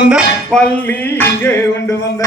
வந்த பள்ளி இங்கே கொண்டு வந்த.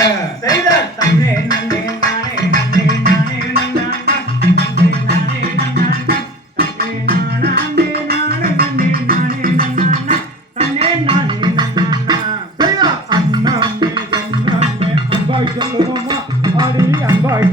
அன்பாய் சொல்லு மாமா ஆடி அன்பாய்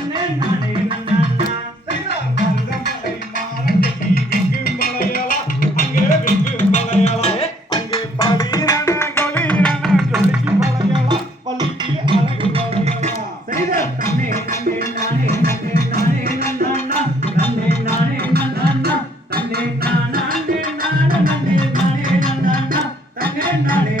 and money.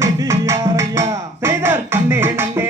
செட்டியாரையா செய்தார் கண்ணே நன்னே.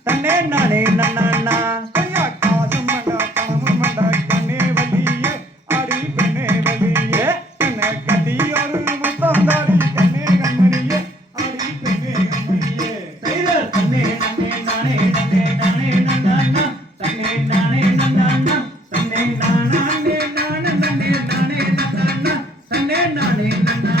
நானே நானே நானே.